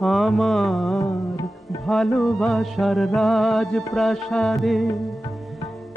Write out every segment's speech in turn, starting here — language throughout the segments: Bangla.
আমার ভালোবাসার রাজপ্রাসাদে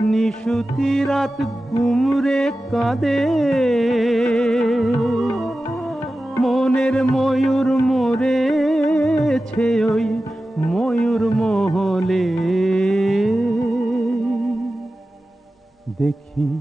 নিশুতি রাত গুমরে কাঁদে। মনের ময়ূর মরেছে ওই ময়ূর মহলে। দেখি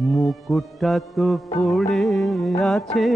মুকুটটা তো পড়ে আছে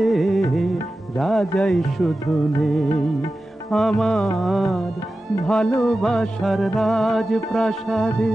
রাজাই শুধু নেই। আমার ভালোবাসার রাজপ্রাসাদে।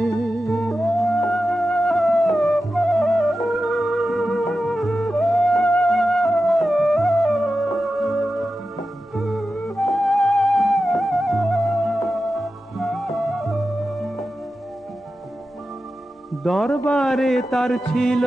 দরবারে তার ছিল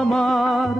আমার।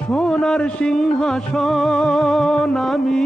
সোনার সিংহাসন আমি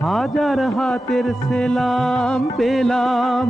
হাজার হাতের সেলাম পেলাম।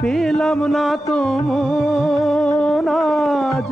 পেলাম না তো আজ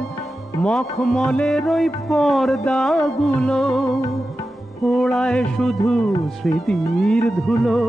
মখমলের ওই পর্দাগুলো, পোড়ায় শুধু স্মৃতির ধুলো।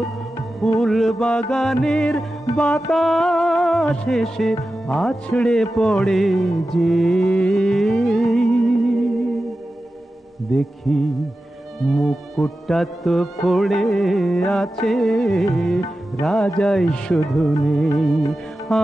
ফুল বাগানের বাতাস এসে আছড়ে পড়ে যে। দেখি মুকুটটা তো পড়ে আছে, রাজাই শুধু নেই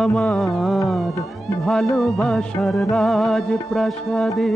আমার ভালোবাসার রাজপ্রাসাদে।